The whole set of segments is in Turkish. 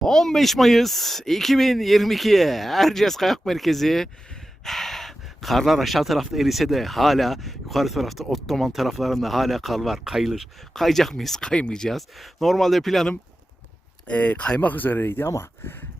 15 Mayıs 2022 Erciyes Kayak Merkezi. Karlar aşağı tarafta erise de hala yukarı tarafta Ottoman taraflarında hala kar var. Kayılır. Kayacak mıyız? Kaymayacağız. Normalde planım e, kaymak üzereydi ama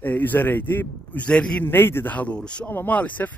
e, üzereydi. Üzeri neydi daha doğrusu ama maalesef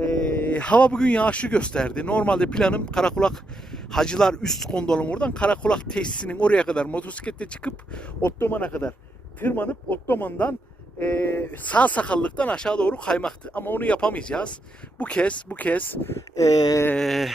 e, hava bugün yağışlı gösterdi. Normalde planım Karakulak Hacılar üst kondolum oradan Karakulak tesisinin oraya kadar motosiklette çıkıp Ottoman'a kadar tırmanıp Ottoman'dan e, sağ sakallıktan aşağı doğru kaymaktı. Ama onu yapamayacağız. Bu kez bu kez e,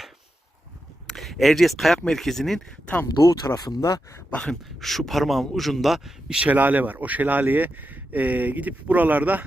Erciyes Kayak Merkezi'nin tam doğu tarafında bakın şu parmağın ucunda bir şelale var. O şelaleye e, gidip buralarda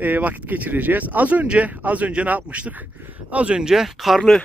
e, vakit geçireceğiz. Az önce az önce ne yapmıştık? Az önce karlı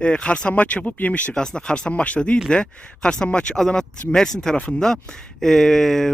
e, karsambaç yapıp yemiştik. Aslında karsambaçta değil de karsambaç Adana Mersin tarafında e,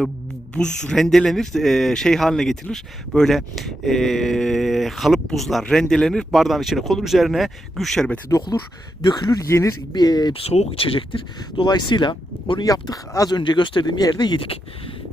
buz rendelenir, e, şey haline getirilir. Böyle e, kalıp buzlar rendelenir, bardağın içine konur, üzerine gül şerbeti dokulur, dökülür, yenir. E, soğuk içecektir. Dolayısıyla onu yaptık. Az önce gösterdiğim yerde yedik.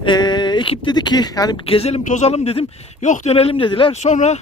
E, ekip dedi ki yani gezelim tozalım dedim. Yok dönelim dediler. Sonra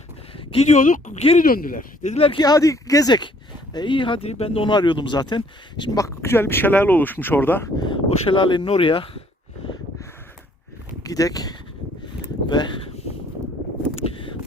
gidiyorduk geri döndüler. Dediler ki hadi gezek. E iyi hadi ben de onu arıyordum zaten. Şimdi bak güzel bir şelale oluşmuş orada. O şelalenin oraya gidek ve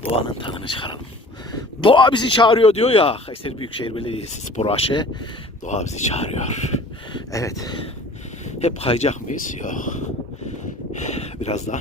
doğanın tadını çıkaralım. Doğa bizi çağırıyor diyor ya Kayseri Büyükşehir Belediyesi Spor AŞ. Doğa bizi çağırıyor. Evet. Hep kayacak mıyız? Yok. Biraz da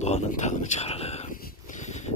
doğanın tadını çıkaralım.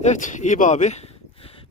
Evet İyi abi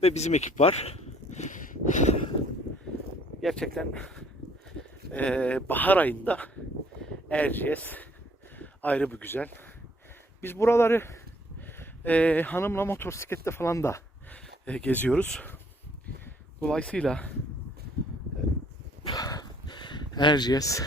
ve bizim ekip var. Gerçekten eee, bahar ayında Erciyes ayrı bir güzel. Biz buraları eee, hanımla motosiklette falan da eee, geziyoruz. Dolayısıyla eee, Erciyes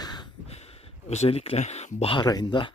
özellikle bahar ayında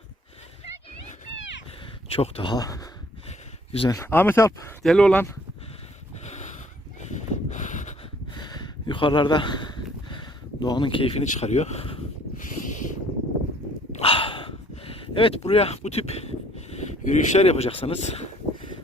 çok daha güzel. Ahmet Alp deli olan yukarılarda doğanın keyfini çıkarıyor. Evet buraya bu tip yürüyüşler yapacaksanız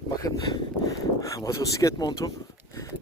bakın motosiklet montum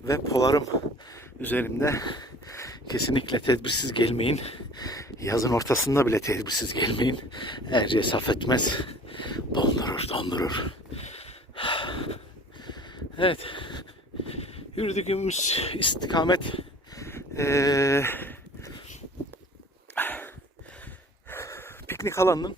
ve polarım üzerimde kesinlikle tedbirsiz gelmeyin. Yazın ortasında bile tedbirsiz gelmeyin. Erciyes affetmez. Dondurur, dondurur. Evet. Yürüdüğümüz istikamet eee, piknik alanının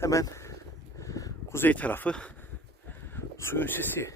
hemen kuzey tarafı suyun sesi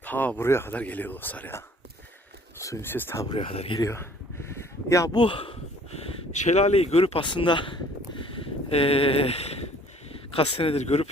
ta buraya kadar geliyor dostlar ya. Suyun sesi ta buraya kadar geliyor. Ya bu şelaleyi görüp aslında eee kaç senedir görüp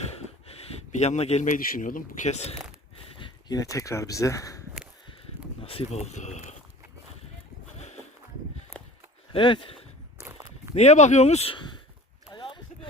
bir yanına gelmeyi düşünüyordum. Bu kez yine tekrar bize nasip oldu. Evet. Neye bakıyorsunuz? Ayağımı size.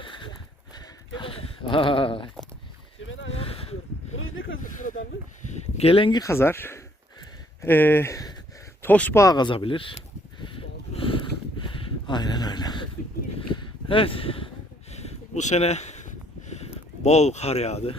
Aa, Kemene ayağımı sıkıyorum. Burayı ne kazmış buradan mı? gelengi kazar. Ee, tosbağa kazabilir. Aynen öyle. Evet. Bu sene bol kar yağdı.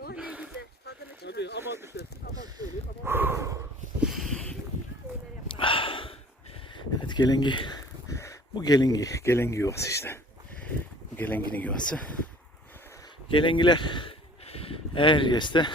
O ne güzel. Tadını çıkar. Tabii aman düşersin. Aman söyleyeyim. Aman Evet gelengi. Bu gelengi. Gelengi yuvası işte. Gelenginin yuvası. Gelengiler Erciyes'te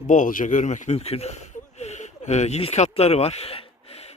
bolca görmek mümkün. Ee, yilk atları var.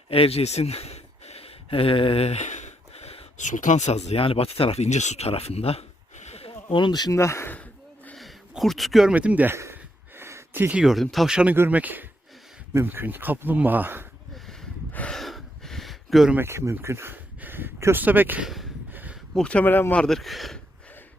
Erciyes'in ee, Sultan Sazlı yani batı tarafı ince su tarafında. Onun dışında kurt görmedim de tilki gördüm. Tavşanı görmek mümkün. Kaplumbağa görmek mümkün. Köstebek muhtemelen vardır.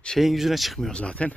Şeyin yüzüne çıkmıyor zaten.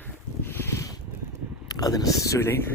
Adını söyleyin.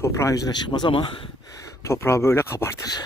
Toprağın yüzüne çıkmaz ama toprağı böyle kabartır.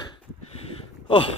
Oh.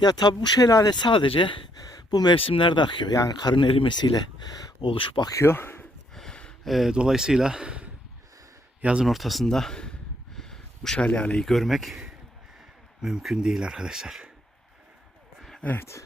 Ya tabi bu şelale sadece bu mevsimlerde akıyor. Yani karın erimesiyle oluşup akıyor. Ee, dolayısıyla yazın ortasında bu şelaleyi görmek mümkün değil arkadaşlar. Evet.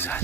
Güzel.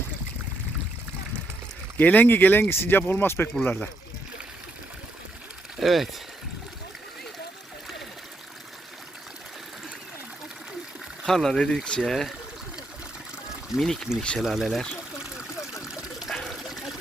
Gelengi gelengi sincap olmaz pek buralarda. Evet. Karlar eridikçe minik minik şelaleler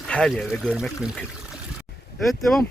her yerde görmek mümkün. Evet devam.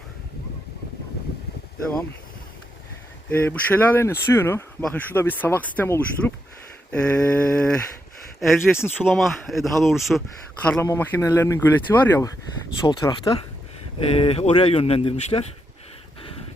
Devam. Ee, bu şelalenin suyunu bakın şurada bir savak sistem oluşturup ee, Erciyes'in sulama e, daha doğrusu karlama makinelerinin göleti var ya sol tarafta ee, oraya yönlendirmişler.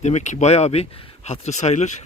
Demek ki bayağı bir hatırı sayılır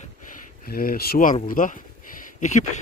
ee, su var burada. Ekip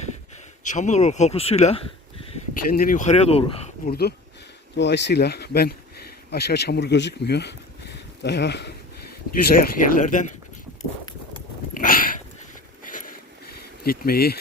çamur korkusuyla kendini yukarıya doğru vurdu. Dolayısıyla ben aşağı çamur gözükmüyor. Daha düz ayak yerlerden gitmeyi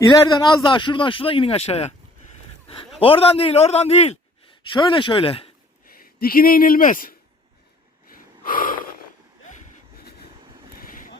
İleriden az daha şuradan şuradan inin aşağıya. Oradan değil, oradan değil. Şöyle şöyle. Dikine inilmez.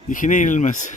Dikine inilmez.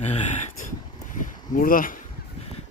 Evet. Burada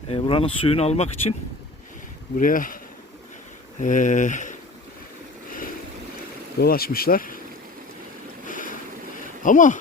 e, buranın suyunu almak için buraya e, yol. Ama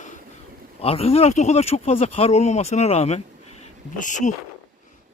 arka tarafta o kadar çok fazla kar olmamasına rağmen bu su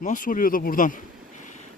nasıl oluyor da buradan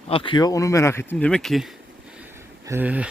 akıyor onu merak ettim. Demek ki e,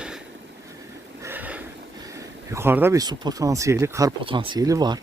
yukarıda bir su potansiyeli, kar potansiyeli var.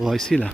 Dolayısıyla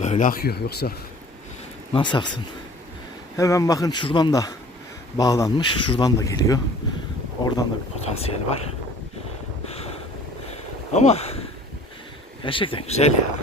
böyle akıyor yoksa nasıl aksın? Hemen bakın şuradan da bağlanmış. Şuradan da geliyor. Oradan da bir potansiyel var. Ama gerçekten güzel ya.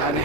Yani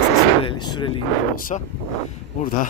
kısa süreli süreliğinde olsa burada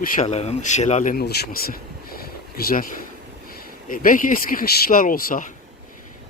bu şelalenin, şelalenin oluşması güzel. E, belki eski kışlar olsa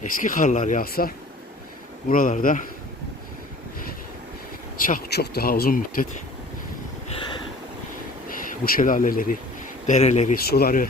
eski karlar yağsa buralarda çok çok daha uzun müddet bu şelaleleri, dereleri, suları,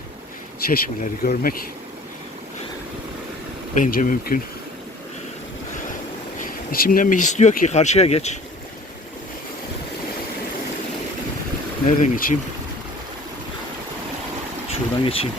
çeşmeleri görmek bence mümkün. İçimden bir his diyor ki karşıya geç. Nereden geçeyim? Şuradan geçeyim.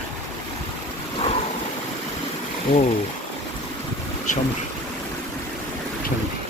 Oo. Çamur. Çamur.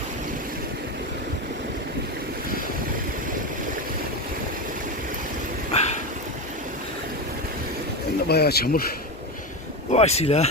Hem de bayağı çamur. Dolayısıyla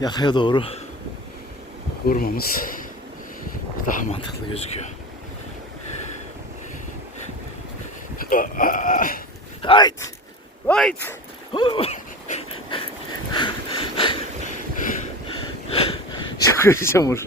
yakaya doğru vurmamız mantıklı gözüküyor. Hayt! Hayt! Çok kötü çamur.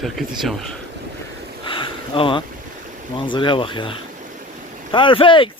Çok kötü çamur. Ama manzaraya bak ya. Perfect!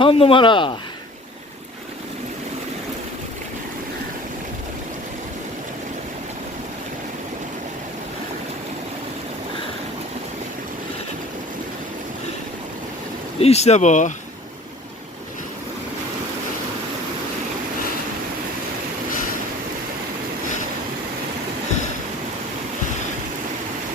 On numara. İşte bu.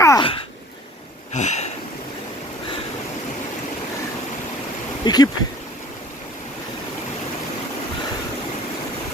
Ah! Ekip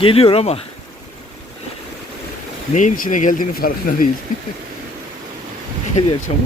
geliyor ama neyin içine geldiğini farkında değil. Her yer çamur.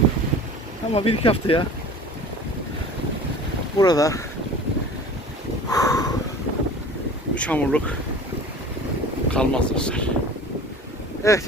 Ama bir iki haftaya burada bu çamurluk kalmaz dostlar. Evet.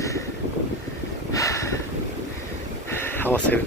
Hava serin.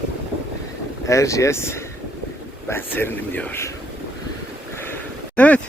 Erciyes ben serinim diyor. Evet.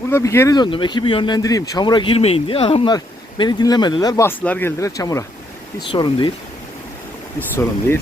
Burada bir geri döndüm. Ekibi yönlendireyim. Çamura girmeyin diye. Adamlar beni dinlemediler. Bastılar geldiler çamura. Hiç sorun değil. Hiç sorun değil.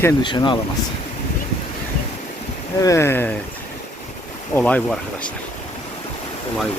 Kendi düşeni alamaz. Evet. Olay bu arkadaşlar. Olay bu.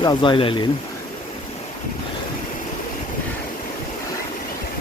Biraz daha ilerleyelim.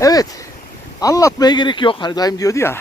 Evet. Anlatmaya gerek yok. Hani daim diyordu ya.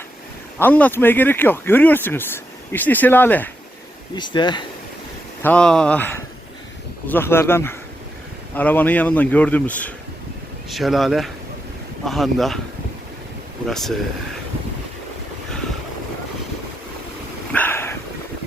Anlatmaya gerek yok. Görüyorsunuz. İşte şelale. İşte ta uzaklardan arabanın yanından gördüğümüz şelale ahanda burası.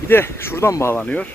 Bir de şuradan bağlanıyor.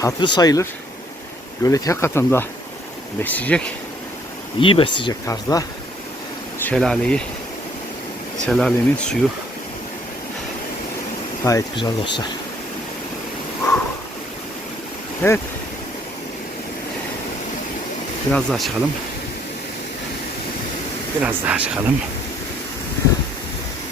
Hatırı sayılır. Göleti hakikaten da besleyecek. iyi besleyecek tarzda şelaleyi şelalenin suyu gayet güzel dostlar. Evet. Biraz daha çıkalım. Biraz daha çıkalım.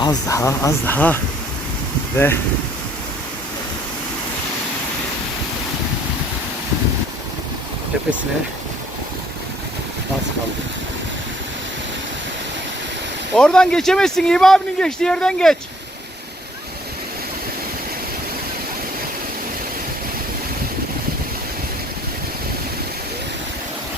Az daha, az daha ve tepesine az. Oradan geçemezsin. İyi abinin geçtiği yerden geç.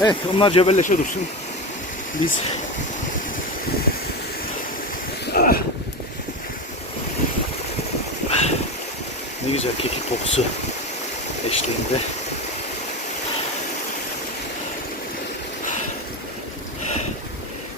Evet onlar cebelleşe dursun. Biz ne güzel kekik kokusu eşliğinde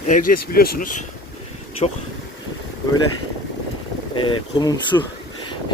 Erciyes biliyorsunuz çok böyle e, kumumsu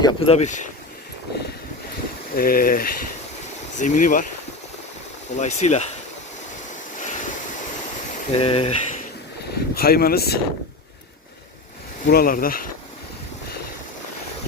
yapıda bir e, zemini var. Dolayısıyla e, kaymanız buralarda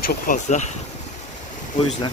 çok fazla. O yüzden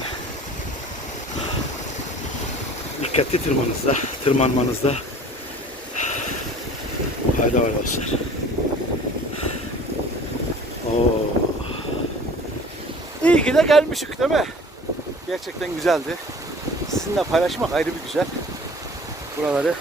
dikkatli tırmanızda, tırmanmanızda fayda var dostlar. Oo. İyi ki de gelmişik değil mi? Gerçekten güzeldi. Sizinle paylaşmak ayrı bir güzel. Buraları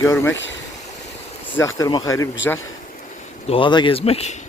görmek, size aktarmak ayrı bir güzel. Doğada gezmek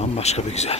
bambaşka bir güzel.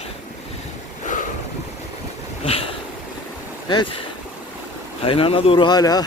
Evet. Kaynağına doğru hala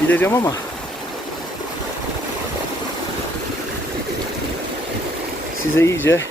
gideceğim ama size iyice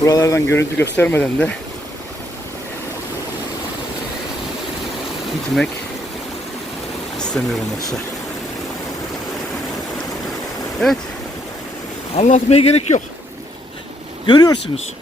buralardan görüntü göstermeden de gitmek istemiyorum dostlar. Evet. Anlatmaya gerek yok. Görüyorsunuz.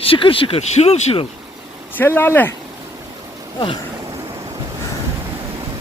Şıkır şıkır, şırıl şırıl. Şelale. Ah.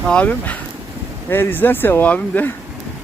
Abim eğer izlerse o abim de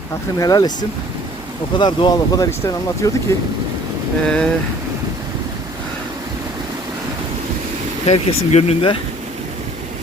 hakkını helal etsin. O kadar doğal, o kadar içten anlatıyordu ki eee, herkesin gönlünde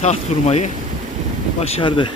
taht kurmayı başardı.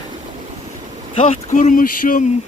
Taht kurmuşum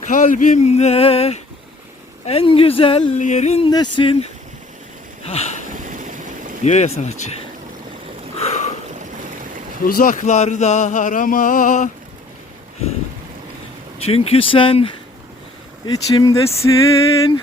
kalbimde en güzel yerindesin. Ah, diyor ya sanatçı. Uzaklarda arama. Çünkü sen içimdesin.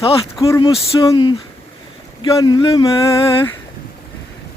Taht kurmuşsun gönlüme.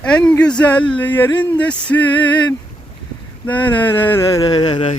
En güzel yerindesin. La la la la la la la.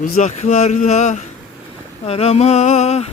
Uzaklarda arama.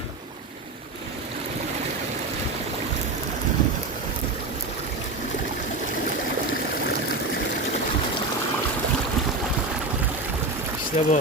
İşte bu.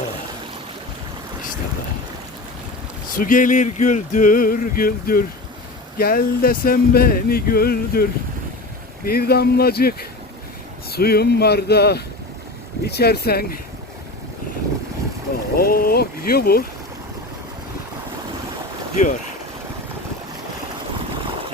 İşte bu. Su gelir güldür güldür. Gel desem beni güldür. Bir damlacık suyum var da içersen. Oo gidiyor bu. Gidiyor.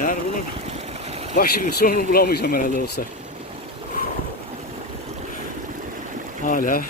Yani bunun başını sonunu bulamayacağım herhalde olsa. Hala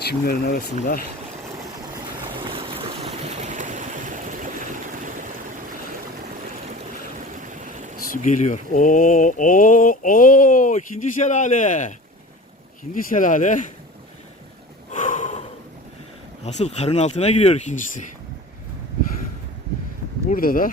çimlerin arasında su geliyor. Oo, oo, oo, ikinci şelale. İkinci şelale. Asıl karın altına giriyor ikincisi. Burada da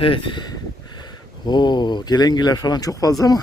Evet. Oo, gelengiler falan çok fazla ama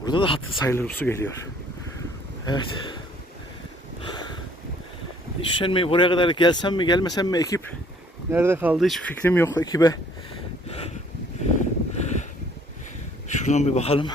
burada da hatlı sayılır su geliyor. Evet. Hiç üşenmeyi buraya kadar gelsem mi gelmesem mi ekip nerede kaldı hiç fikrim yok ekibe. Şuradan bir bakalım.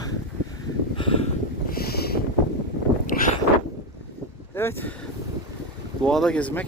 Evet. Doğada gezmek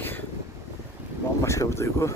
bambaşka bir duygu.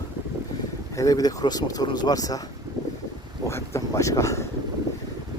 Hele bir de cross motorunuz varsa o hepten başka.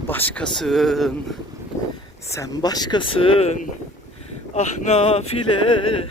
Başkasın. Sen başkasın. Ah nafile.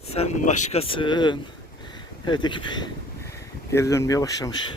Sen başkasın. Evet ekip geri dönmeye başlamış.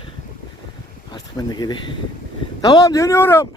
Artık ben de geri. Tamam dönüyorum.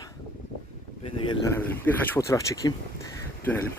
Ben de geri dönebilirim. Birkaç fotoğraf çekeyim. Dönelim.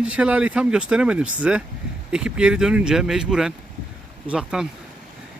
İkinci şelaleyi tam gösteremedim size. Ekip geri dönünce mecburen uzaktan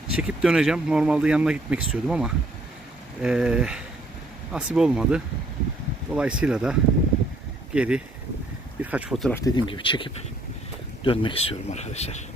çekip döneceğim. Normalde yanına gitmek istiyordum ama eee nasip olmadı. Dolayısıyla da geri birkaç fotoğraf dediğim gibi çekip dönmek istiyorum arkadaşlar.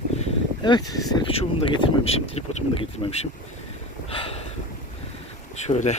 Evet, selfie çubuğumu da getirmemişim, tripodumu da getirmemişim. Şöyle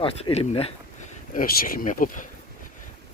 artık elimle öz çekim yapıp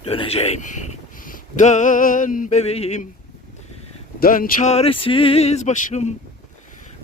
döneceğim. Dön bebeğim, dön çaresiz başım.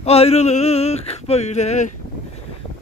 Ayrılık böyle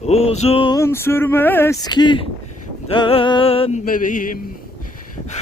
uzun sürmez ki. Dön bebeğim,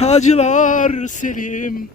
acılar selim.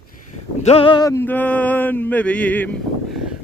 Dön dön bebeğim,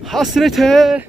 hasrete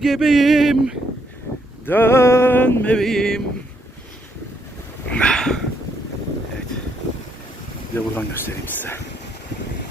gebeyim. Dön bebeğim. Evet. Bir de buradan göstereyim size.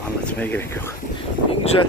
Anlatmaya gerek yok. En güzel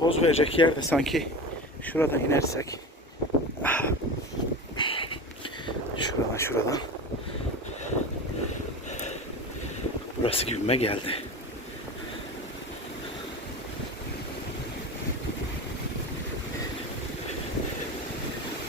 poz verecek yer de sanki şuradan inersek. Şuradan şuradan. Burası gibime geldi.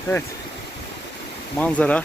Evet. Manzara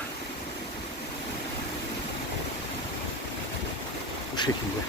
bu şekilde.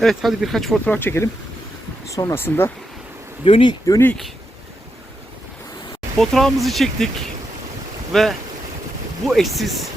Evet hadi birkaç fotoğraf çekelim. Sonrasında dönük dönük. Fotoğrafımızı çektik ve bu eşsiz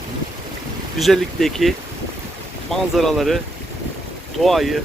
güzellikteki manzaraları, doğayı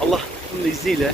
Allah'ın izniyle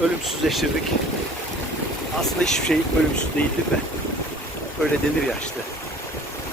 ölümsüzleştirdik. Aslında hiçbir şey ölümsüz değildir de öyle denir ya işte.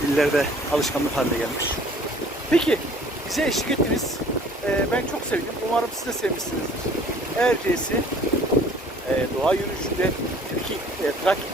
Dillerde alışkanlık haline gelmiş. Peki bize eşlik ettiniz. Ee, ben çok sevdim. Umarım siz de sevmişsinizdir. Erciyes'i e, doğa yürüyüşünde trekking, e, trekking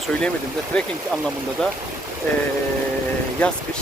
söyleyemedim de trekking anlamında da e, yaz kış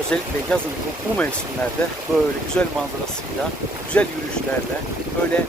özellikle yazın bu, bu mevsimlerde böyle güzel manzarasıyla, güzel yürüyüşlerle, böyle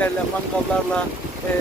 pikniklerle, mangallarla, e,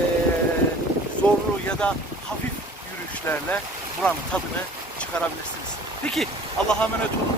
zorlu ya da hafif yürüyüşlerle buranın tadını çıkarabilirsiniz. Peki Allah'a emanet olun.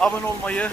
Abone olmayı,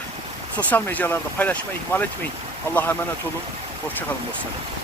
sosyal mecralarda paylaşmayı ihmal etmeyin. Allah'a emanet olun. Hoşçakalın dostlarım.